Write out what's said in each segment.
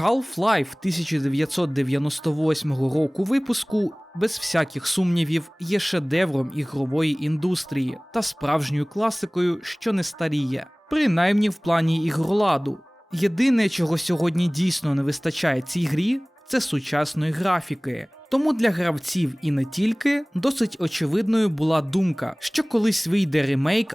Half-Life 1998 року випуску без всяких сумнівів є шедевром ігрової індустрії та справжньою класикою, що не старіє, принаймні в плані ігроладу. Єдине, чого сьогодні дійсно не вистачає цій грі, це сучасної графіки. Тому для гравців і не тільки досить очевидною була думка, що колись вийде ремейк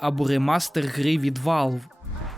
або ремастер гри від Valve.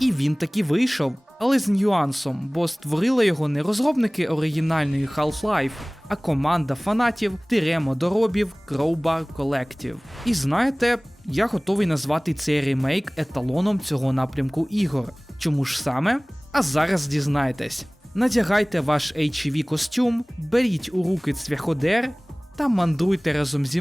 І він таки вийшов, але з нюансом, бо створили його не розробники оригінальної Half-Life, а команда фанатів Тиремо Доробів Crowbar Collective. І знаєте, я готовий назвати цей ремейк еталоном цього напрямку ігор. Чому ж саме? А зараз дізнаєтесь. Надягайте ваш HV костюм, беріть у руки цвяходер та мандруйте разом зі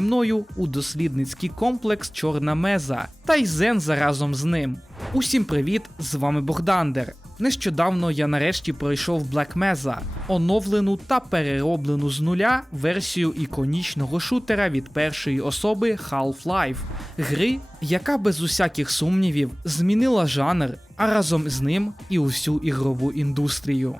мною у дослідницький комплекс Чорна Меза та й Зенза разом з ним. Усім привіт! З вами Богдандер. Нещодавно я нарешті пройшов Black Mesa, оновлену та перероблену з нуля версію іконічного шутера від першої особи Half-Life, гри, яка без усяких сумнівів змінила жанр, а разом з ним і усю ігрову індустрію.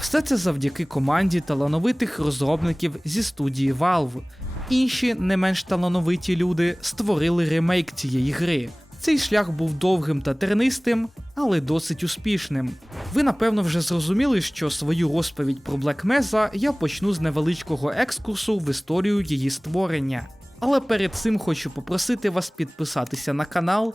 Все це завдяки команді талановитих розробників зі студії Valve. Інші не менш талановиті люди створили ремейк цієї гри. Цей шлях був довгим та тернистим, але досить успішним. Ви напевно вже зрозуміли, що свою розповідь про Black Mesa я почну з невеличкого екскурсу в історію її створення. Але перед цим хочу попросити вас підписатися на канал,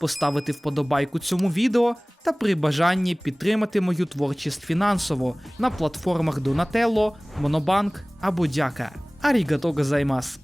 поставити вподобайку цьому відео та при бажанні підтримати мою творчість фінансово на платформах Donatello, Monobank або Дяка. Арігато гозаймас!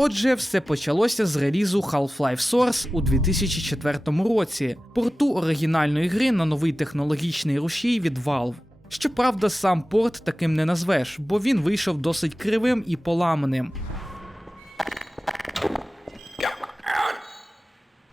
Отже, все почалося з релізу Half-Life Source у 2004 році, порту оригінальної гри на новий технологічний рушій від Valve. Щоправда, сам порт таким не назвеш, бо він вийшов досить кривим і поламаним.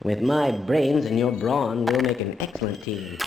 With my brains and your brawn, we'll make an excellent team.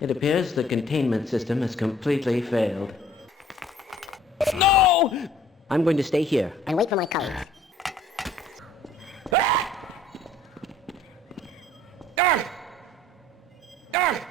It appears the containment system has completely failed. No! I'm going to stay here. and wait for my colleagues. Ah! Ah! Ah!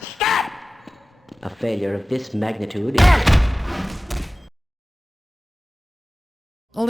Stop! A failure of this magnitude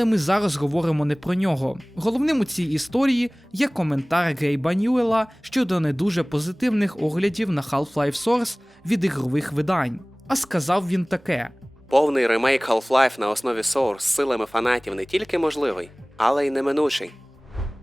Але ми зараз говоримо не про нього. Головним у цій історії є коментар Гейба Ньюела щодо не дуже позитивних оглядів на Half-Life Source від ігрових видань. А сказав він таке: Повний ремейк Half-Life на основі Source з силами фанатів не тільки можливий, але й неминучий.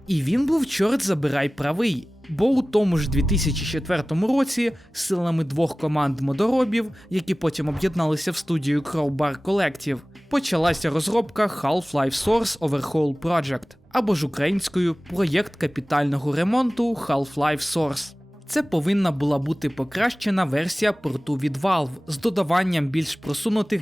І він був чорт забирай правий. Бо у тому ж 2004 році силами двох команд модоробів, які потім об'єдналися в студію Crowbar Collective, почалася розробка Half-Life Source Overhaul Project, або ж українською проєкт капітального ремонту Half-Life Source. Це повинна була бути покращена версія порту від Valve з додаванням більш просунутих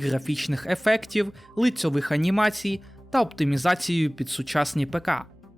графічних ефектів, лицьових анімацій та оптимізацією під сучасні ПК.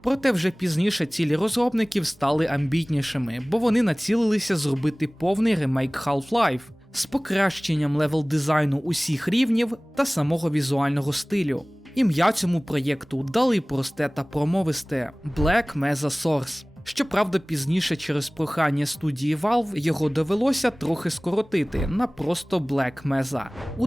Проте вже пізніше цілі розробників стали амбітнішими, бо вони націлилися зробити повний ремейк Half-Life з покращенням левел дизайну усіх рівнів та самого візуального стилю. Ім'я цьому проєкту дали просте та промовисте Black Mesa Source. Щоправда, пізніше через прохання студії Valve його довелося трохи скоротити на просто Black Mesa. У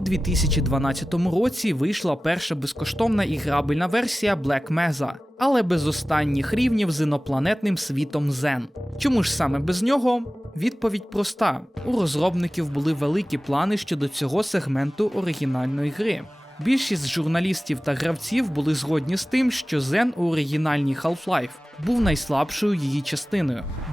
2012 році вийшла перша безкоштовна іграбельна версія Black Mesa, але без останніх рівнів з інопланетним світом Zen. Чому ж саме без нього? Відповідь проста: у розробників були великі плани щодо цього сегменту оригінальної гри. Більшість журналістів та гравців були згодні з тим, що Zen у оригінальній Half-Life був найслабшою її частиною,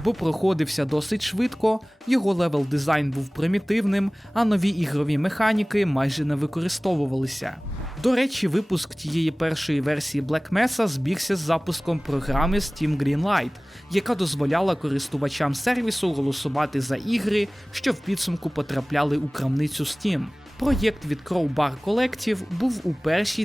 бо проходився досить швидко, його левел дизайн був примітивним, а нові ігрові механіки майже не використовувалися. До речі, випуск тієї першої версії Black Mesa збігся з запуском програми Steam Greenlight, яка дозволяла користувачам сервісу голосувати за ігри, що в підсумку потрапляли у крамницю Steam. Проєкт від Crowbar Collective був у першій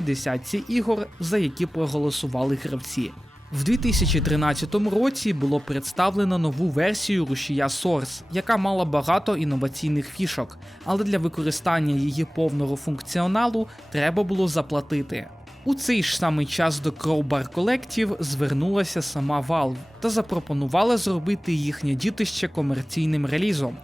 десятці ігор, за які проголосували гравці. В 2013 році було представлено нову версію рушія Source, яка мала багато інноваційних фішок, але для використання її повного функціоналу треба було заплатити. У цей ж самий час до Crowbar Collective звернулася сама Valve та запропонувала зробити їхнє дітище комерційним релізом,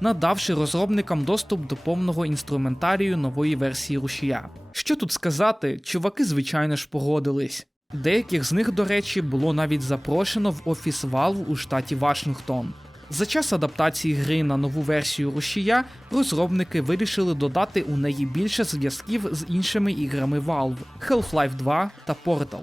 надавши розробникам доступ до повного інструментарію нової версії рушія. Що тут сказати, чуваки, звичайно ж, погодились. Деяких з них, до речі, було навіть запрошено в офіс Valve у штаті Вашингтон. За час адаптації гри на нову версію рушія розробники вирішили додати у неї більше зв'язків з іншими іграми Valve Half-Life 2 та Portal.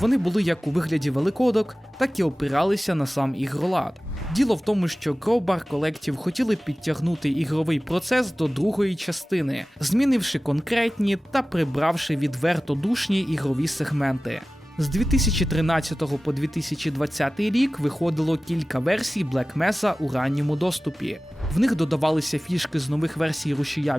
Вони були як у вигляді великодок, так і опиралися на сам ігролад. Діло в тому, що Crowbar Collective хотіли підтягнути ігровий процес до другої частини, змінивши конкретні та прибравши відверто душні ігрові сегменти. З 2013 по 2020 рік виходило кілька версій Black Mesa у ранньому доступі. В них додавалися фішки з нових версій рушія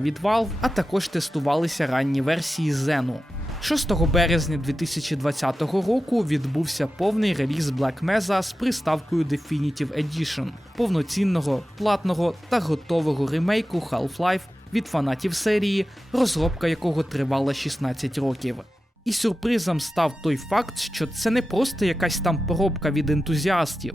від Valve, а також тестувалися ранні версії Zenu. 6 березня 2020 року відбувся повний реліз Black Mesa з приставкою Definitive Edition, повноцінного, платного та готового ремейку Half-Life від фанатів серії, розробка якого тривала 16 років. І сюрпризом став той факт, що це не просто якась там поробка від ентузіастів,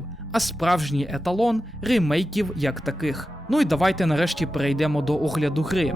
а справжній еталон ремейків як таких. Ну і давайте нарешті перейдемо до огляду гри.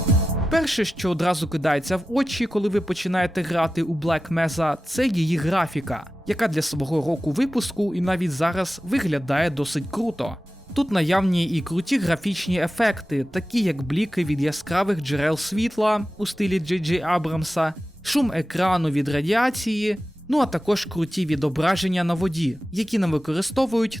Перше, що одразу кидається в очі, коли ви починаєте грати у Black Mesa, це її графіка, яка для свого року випуску і навіть зараз виглядає досить круто. Тут наявні і круті графічні ефекти, такі як бліки від яскравих джерел світла у стилі Джей Абрамса, шум екрану від радіації, ну а також круті відображення на воді, які не використовують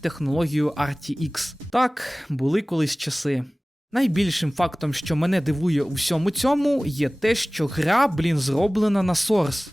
технологію RTX. Так, були колись часи. Найбільшим фактом, що мене дивує у всьому цьому, є те, що гра, блін, зроблена на Source.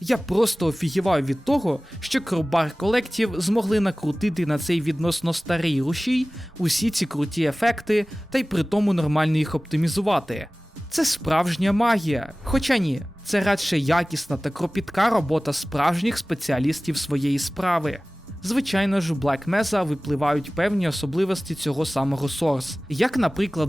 Я просто офігіваю від того, що Crowbar Collective змогли накрутити на цей відносно старий рушій усі ці круті ефекти, та й при тому нормально їх оптимізувати. Це справжня магія. Хоча ні, це радше якісна та кропітка робота справжніх спеціалістів своєї справи. Звичайно ж, у Black Mesa випливають певні особливості цього самого Source, як, наприклад,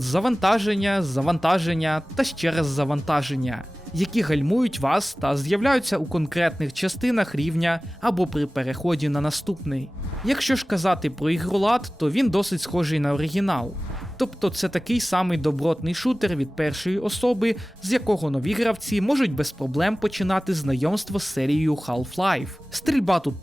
завантаження, завантаження та ще раз завантаження, які гальмують вас та з'являються у конкретних частинах рівня або при переході на наступний. Якщо ж казати про ігролад, то він досить схожий на оригінал. Тобто це такий самий добротний шутер від першої особи, з якого нові гравці можуть без проблем починати знайомство з серією Half-Life. Стрільба тут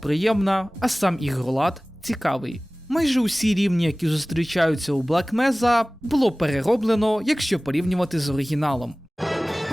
приємна, а сам ігролад цікавий. Майже усі рівні, які зустрічаються у Black Mesa, було перероблено, якщо порівнювати з оригіналом.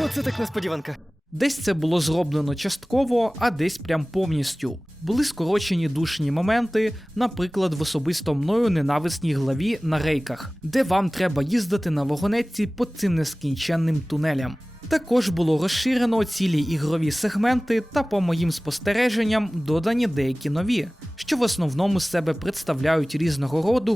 Оце так несподіванка. Десь це було зроблено частково, а десь прям повністю. Були скорочені душні моменти, наприклад, в особисто мною ненависній главі на рейках, де вам треба їздити на вагонетці по цим нескінченним тунелям. Також було розширено цілі ігрові сегменти та, по моїм спостереженням, додані деякі нові, що в основному з себе представляють різного роду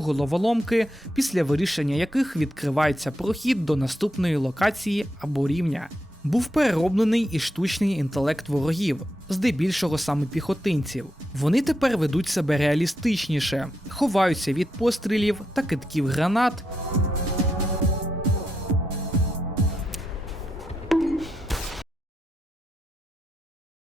головоломки, після вирішення яких відкривається прохід до наступної локації або рівня. Був перероблений і штучний інтелект ворогів, здебільшого саме піхотинців. Вони тепер ведуть себе реалістичніше, ховаються від пострілів та китків гранат.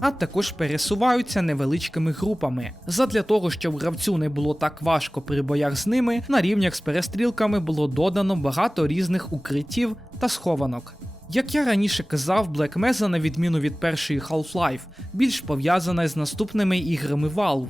А також пересуваються невеличкими групами. Задля того, щоб гравцю не було так важко при боях з ними, на рівнях з перестрілками було додано багато різних укриттів та схованок. Як я раніше казав, Black Mesa, на відміну від першої Half-Life, більш пов'язана з наступними іграми Valve.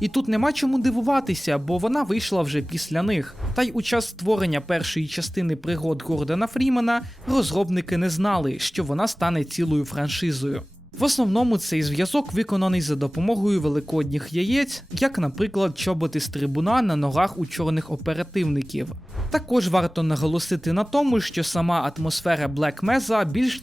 І тут нема чому дивуватися, бо вона вийшла вже після них. Та й у час створення першої частини пригод Гордона Фрімена розробники не знали, що вона стане цілою франшизою. В основному цей зв'язок виконаний за допомогою великодніх яєць, як, наприклад, чоботи з трибуна на ногах у чорних оперативників. Також варто наголосити на тому, що сама атмосфера Black Mesa більш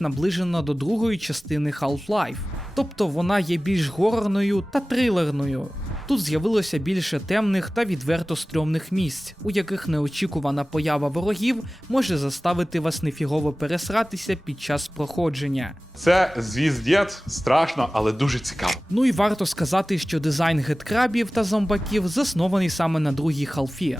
наближена до другої частини Half-Life, тобто вона є більш горорною та трилерною. Тут з'явилося більше темних та відверто стрьомних місць, у яких неочікувана поява ворогів може заставити вас нефігово пересратися під час проходження. Це звіздєт, страшно, але дуже цікаво. Ну і варто сказати, що дизайн геткрабів та зомбаків заснований саме на другій халфі.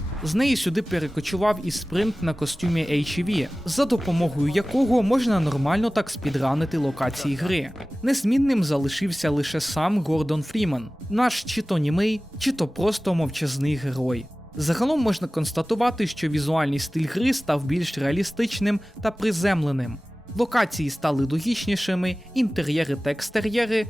З неї сюди перекочував і спринт на костюмі HEV, за допомогою якого можна нормально так спідранити локації гри. Незмінним залишився лише сам Гордон Фрімен, наш чи то німий, чи то просто мовчазний герой. Загалом можна констатувати, що візуальний стиль гри став більш реалістичним та приземленим. Локації стали логічнішими, інтер'єри та екстер'єри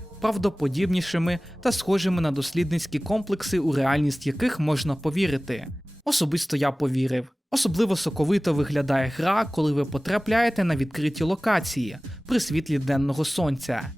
правдоподібнішими та схожими на дослідницькі комплекси, у реальність яких можна повірити. Особисто я повірив. Особливо соковито виглядає гра, коли ви потрапляєте на відкриті локації при світлі денного сонця.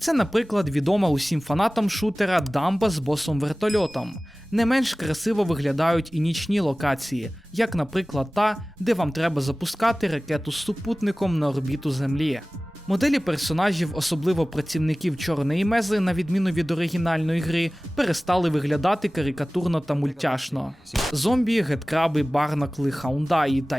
Це, наприклад, відома усім фанатам шутера дамба з босом вертольотом. Не менш красиво виглядають і нічні локації, як, наприклад, та, де вам треба запускати ракету з супутником на орбіту Землі. Моделі персонажів, особливо працівників чорної мези, на відміну від оригінальної гри, перестали виглядати карикатурно та мультяшно. Зомбі, геткраби, барнакли, хаундаї та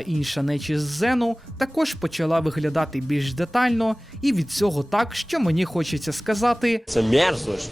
інша нечість з Зену також почала виглядати більш детально, і від цього так, що мені хочеться сказати, Це мерзость.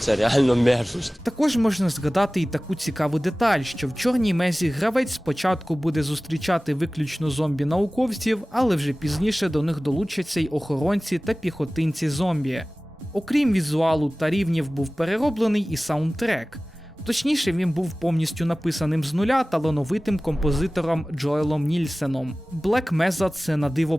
Це реально мерзость. Також можна згадати і таку цікаву деталь, що в чорній мезі гравець спочатку буде зустрічати виключно зомбі-науковців, але вже пізніше до них долучаться й охоронці та піхотинці зомбі. Окрім візуалу та рівнів, був перероблений і саундтрек. Точніше, він був повністю написаним з нуля талановитим композитором Джоелом Нільсеном. Black Mesa – це на диво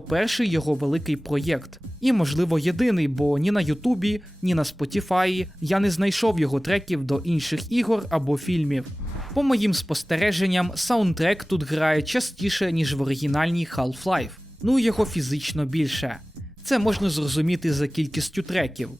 перший його великий проєкт. І, можливо, єдиний, бо ні на Ютубі, ні на Spotify я не знайшов його треків до інших ігор або фільмів. По моїм спостереженням, саундтрек тут грає частіше, ніж в оригінальній Half-Life, ну його фізично більше. Це можна зрозуміти за кількістю треків.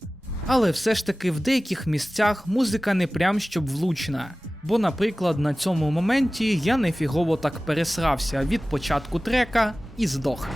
Але все ж таки в деяких місцях музика не прям щоб влучна. Бо, наприклад, на цьому моменті я нефігово так пересрався від початку трека і здох.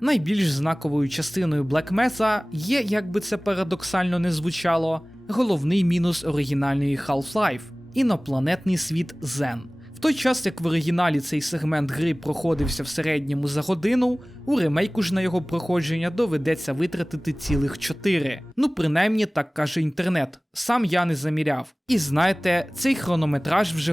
Найбільш знаковою частиною Black Mesa є, як би це парадоксально не звучало, головний мінус оригінальної Half-Life інопланетний світ Zen. В той час, як в оригіналі цей сегмент гри проходився в середньому за годину, у ремейку ж на його проходження доведеться витратити цілих 4. Ну, принаймні так каже інтернет. Сам я не заміряв. І знаєте, цей хронометраж вже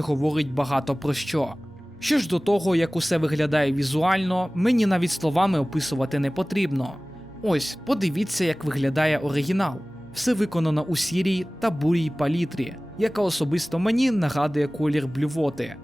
говорить багато про що. Що ж до того, як усе виглядає візуально, мені навіть словами описувати не потрібно. Ось, подивіться, як виглядає оригінал. Все виконано у сірій та бурій палітрі, яка особисто мені нагадує колір блювоти.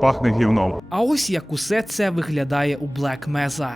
Пахне гівном. А ось як усе це виглядає у Black Mesa.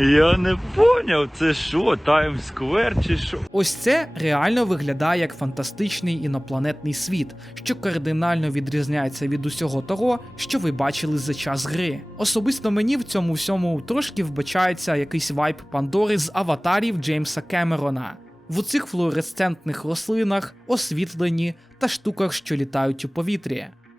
Я не поняв, це що, Таймсквер чи що? Ось це реально виглядає як фантастичний інопланетний світ, що кардинально відрізняється від усього того, що ви бачили за час гри. Особисто мені в цьому всьому трошки вбачається якийсь вайб Пандори з аватарів Джеймса Кемерона. В цих флуоресцентних рослинах, освітленні та штуках, що літають у повітрі.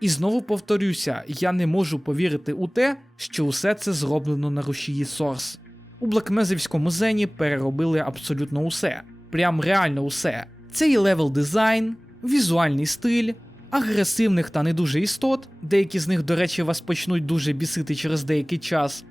І знову повторюся, я не можу повірити у те, що усе це зроблено на рушії Source. У Блекмезівському зені переробили абсолютно усе. Прям реально усе. Це і левел дизайн, візуальний стиль, агресивних та не дуже істот, деякі з них, до речі, вас почнуть дуже бісити через деякий час.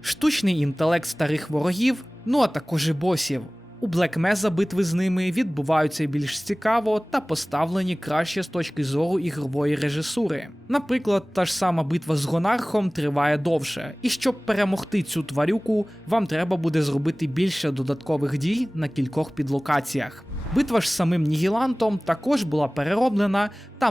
Штучний інтелект старих ворогів, ну а також і босів. У Black Mesa битви з ними відбуваються більш цікаво та поставлені краще з точки зору ігрової режисури. Наприклад, та ж сама битва з Гонархом триває довше, і щоб перемогти цю тварюку, вам треба буде зробити більше додаткових дій на кількох підлокаціях. Битва ж з самим Нігілантом також була перероблена та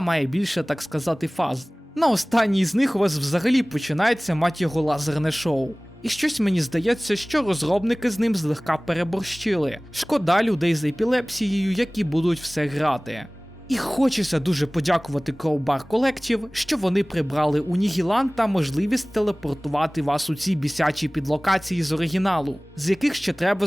має більше, так сказати, фаз. На останній з них у вас взагалі починається мать його лазерне шоу. І щось мені здається, що розробники з ним злегка переборщили. Шкода людей з епілепсією, які будуть все грати. І хочеться дуже подякувати Crowbar Collective, що вони прибрали у Нігіланта можливість телепортувати вас у ці бісячі підлокації з оригіналу, з яких ще треба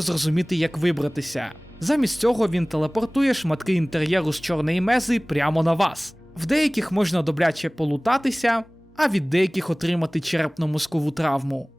зрозуміти, як вибратися. Замість цього він телепортує шматки інтер'єру з чорної мези прямо на вас. В деяких можна добряче полутатися, а від деяких отримати черепно-мозкову травму.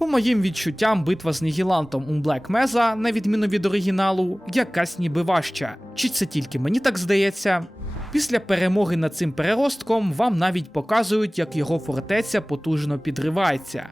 По моїм відчуттям, битва з Нігілантом у Black Mesa, на відміну від оригіналу, якась ніби важча. Чи це тільки мені так здається? Після перемоги над цим переростком вам навіть показують, як його фортеця потужно підривається.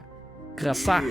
Краса.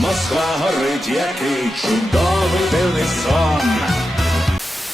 Москва горить, який чудовий сон.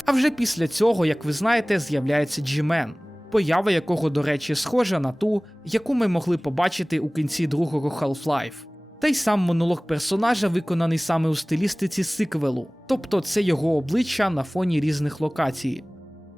А вже після цього, як ви знаєте, з'являється G-Man, поява якого, до речі, схожа на ту, яку ми могли побачити у кінці другого Half-Life. Та й сам монолог персонажа виконаний саме у стилістиці сиквелу, тобто це його обличчя на фоні різних локацій.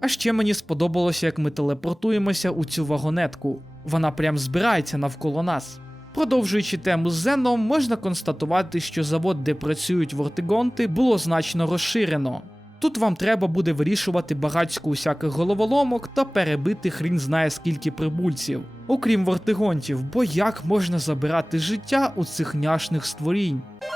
А ще мені сподобалося, як ми телепортуємося у цю вагонетку. Вона прям збирається навколо нас. Продовжуючи тему з Зеном, можна констатувати, що завод, де працюють вортигонти, було значно розширено. Тут вам треба буде вирішувати багатько усяких головоломок та перебити хрін знає скільки прибульців, окрім вортигонтів, бо як можна забирати життя у цих няшних створінь.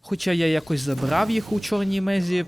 Хоча я якось забирав їх у чорній мезі.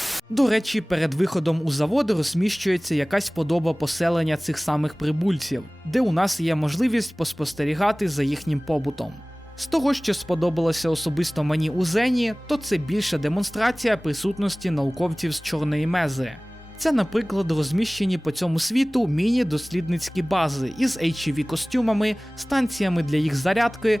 До речі, перед виходом у завод розміщується якась подоба поселення цих самих прибульців, де у нас є можливість поспостерігати за їхнім побутом. З того, що сподобалося особисто мені у Зені, то це більша демонстрація присутності науковців з чорної мези. Це, наприклад, розміщені по цьому світу міні-дослідницькі бази із HEV костюмами, станціями для їх зарядки,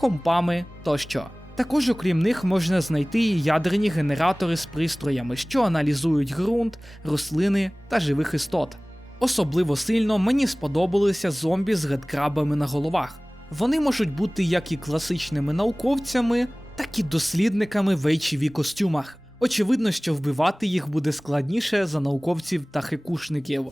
компами тощо. Також, окрім них, можна знайти і ядерні генератори з пристроями, що аналізують ґрунт, рослини та живих істот. Особливо сильно мені сподобалися зомбі з гедкрабами на головах. Вони можуть бути як і класичними науковцями, так і дослідниками в HEV костюмах. Очевидно, що вбивати їх буде складніше за науковців та хикушників.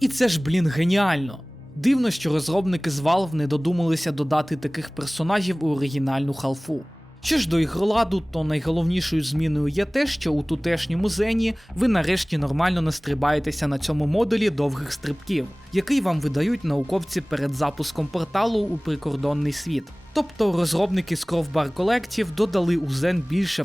І це ж, блін, геніально. Дивно, що розробники з Valve не додумалися додати таких персонажів у оригінальну халфу. Що ж до ігроладу, то найголовнішою зміною є те, що у тутешньому зені ви нарешті нормально настрибаєтеся на цьому модулі довгих стрибків, який вам видають науковці перед запуском порталу у прикордонний світ. Тобто розробники з Crowbar Collective додали у Zen більше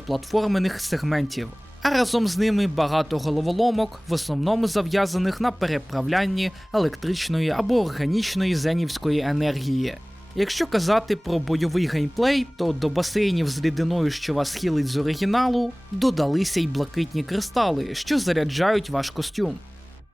платформених сегментів, а разом з ними багато головоломок, в основному зав'язаних на переправлянні електричної або органічної зенівської енергії. Якщо казати про бойовий геймплей, то до басейнів з рідиною, що вас хілить з оригіналу, додалися й блакитні кристали, що заряджають ваш костюм.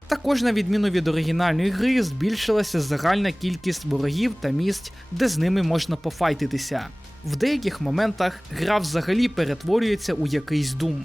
Також, на відміну від оригінальної гри, збільшилася загальна кількість ворогів та місць, де з ними можна пофайтитися. В деяких моментах гра взагалі перетворюється у якийсь дум.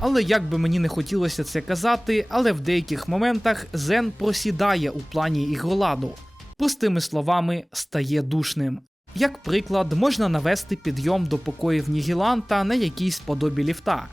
Але як би мені не хотілося це казати, але в деяких моментах Зен просідає у плані ігроладу. Простими словами, стає душним. Як приклад, можна навести підйом до покоїв Нігіланта на якійсь подобі ліфта.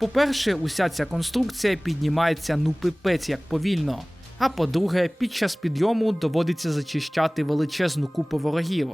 По-перше, уся ця конструкція піднімається ну пипець як повільно. А по-друге, під час підйому доводиться зачищати величезну купу ворогів.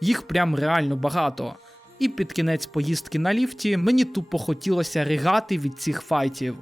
Їх прям реально багато. І під кінець поїздки на ліфті мені тупо хотілося ригати від цих файтів.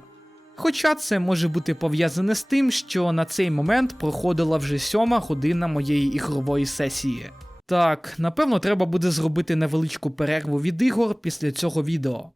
Хоча це може бути пов'язане з тим, що на цей момент проходила вже сьома година моєї ігрової сесії. Так, напевно, треба буде зробити невеличку перерву від ігор після цього відео.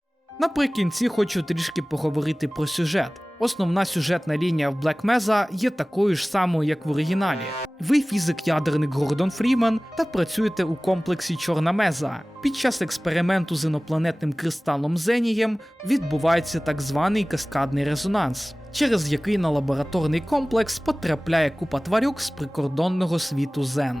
Наприкінці хочу трішки поговорити про сюжет. Основна сюжетна лінія в Black Mesa є такою ж самою, як в оригіналі. Ви фізик-ядерник Гордон Фрімен та працюєте у комплексі Чорна Меза. Під час експерименту з інопланетним кристалом Зенієм відбувається так званий каскадний резонанс, через який на лабораторний комплекс потрапляє купа тварюк з прикордонного світу Зен.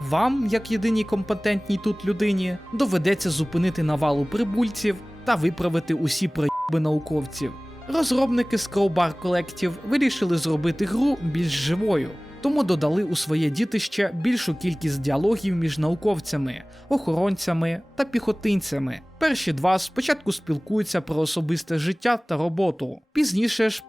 Вам, як єдиній компетентній тут людині, доведеться зупинити навалу прибульців та виправити усі проїби науковців. Розробники з Crowbar Collective вирішили зробити гру більш живою, тому додали у своє дітище більшу кількість діалогів між науковцями, охоронцями та піхотинцями. Перші два спочатку спілкуються про особисте життя та роботу, пізніше ж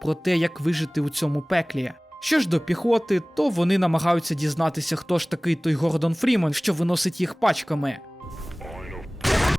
про те, як вижити у цьому пеклі. Що ж до піхоти, то вони намагаються дізнатися, хто ж такий той Гордон Фріман, що виносить їх пачками.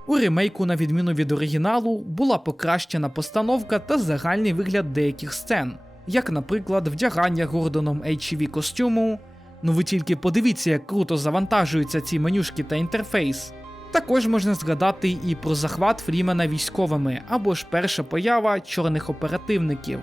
У ремейку, на відміну від оригіналу, була покращена постановка та загальний вигляд деяких сцен, як, наприклад, вдягання Гордоном HEV костюму. Ну ви тільки подивіться, як круто завантажуються ці менюшки та інтерфейс. Також можна згадати і про захват Фрімена військовими або ж перша поява чорних оперативників.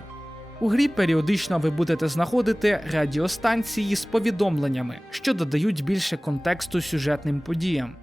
У грі періодично ви будете знаходити радіостанції з повідомленнями, що додають більше контексту сюжетним подіям.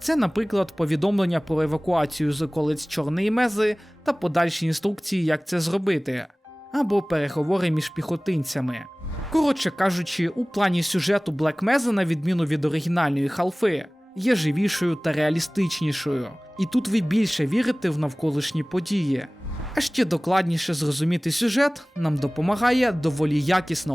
Це, наприклад, повідомлення про евакуацію з околиць Чорної Мези та подальші інструкції, як це зробити, або переговори між піхотинцями. Коротше кажучи, у плані сюжету Black Mesa, на відміну від оригінальної халфи, є живішою та реалістичнішою, і тут ви більше вірите в навколишні події. А ще докладніше зрозуміти сюжет нам допомагає доволі якісна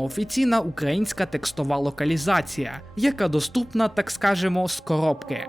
офіційна українська текстова локалізація, яка доступна, так скажемо, з коробки.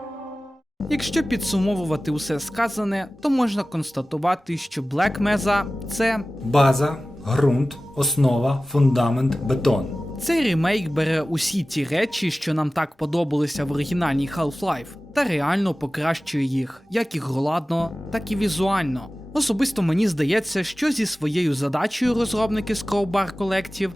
Якщо підсумовувати усе сказане, то можна констатувати, що Black Mesa – це База, ґрунт, основа, фундамент, бетон. Цей ремейк бере усі ті речі, що нам так подобалися в оригінальній Half-Life, та реально покращує їх, як і ігроладно, так і візуально. Особисто мені здається, що зі своєю задачею розробники Scrowbar Collective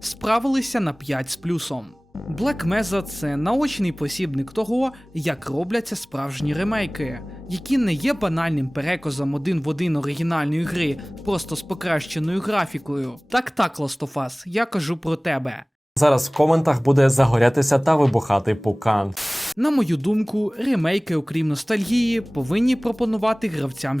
справилися на 5 з плюсом. Black Mesa – це наочний посібник того, як робляться справжні ремейки, які не є банальним переказом один в один оригінальної гри, просто з покращеною графікою. Так так, Last of Us, я кажу про тебе. Зараз в коментах буде загорятися та вибухати пукан. На мою думку, ремейки, окрім ностальгії, повинні пропонувати гравцям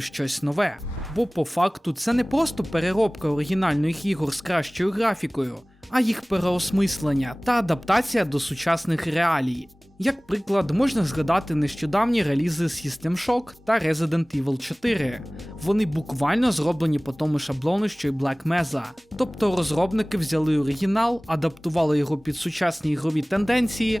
щось нове. Бо по факту це не просто переробка оригінальних ігор з кращою графікою, а їх переосмислення та адаптація до сучасних реалій. Як приклад, можна згадати нещодавні релізи System Shock та Resident Evil 4. Вони буквально зроблені по тому шаблону, що й Black Mesa. Тобто розробники взяли оригінал, адаптували його під сучасні ігрові тенденції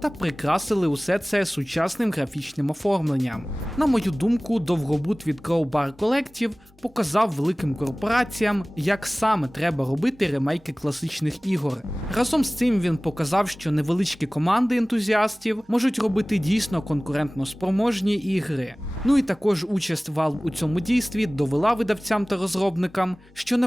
та прикрасили усе це сучасним графічним оформленням. На мою думку, довгобут від Crowbar Collective показав великим корпораціям, як саме треба робити ремейки класичних ігор. Разом з цим він показав, що невеличкі команди ентузіастів можуть робити дійсно конкурентно спроможні ігри. Ну і також участь Valve у цьому дійстві довела видавцям та розробникам, що не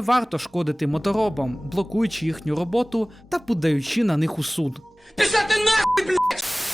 варто шкодити моторобам, блокуючи їхню роботу та подаючи на них у суд.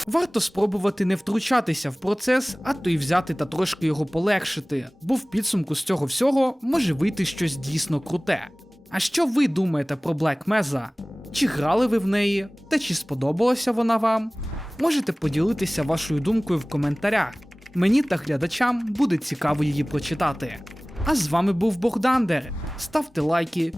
Варто спробувати не втручатися в процес, а то й взяти та трошки його полегшити, бо в підсумку з цього всього може вийти щось дійсно круте. А що ви думаєте про Black Mesa? Чи грали ви в неї, та чи сподобалася вона вам? Можете поділитися вашою думкою в коментарях. Мені та глядачам буде цікаво її прочитати. А з вами був Богдандер. Ставте лайки,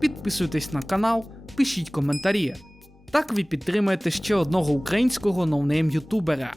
підписуйтесь на канал, пишіть коментарі. Так ви підтримаєте ще одного українського ноунейм ютубера.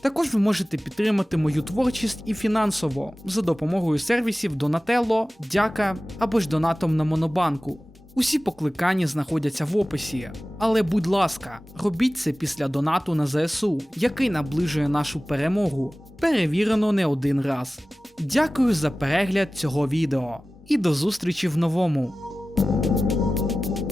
Також ви можете підтримати мою творчість і фінансово за допомогою сервісів Donatello, Дяка або ж донатом на Монобанку. Усі покликання знаходяться в описі. Але будь ласка, робіть це після донату на ЗСУ, який наближує нашу перемогу. Перевірено не один раз. Дякую за перегляд цього відео і до зустрічі в новому.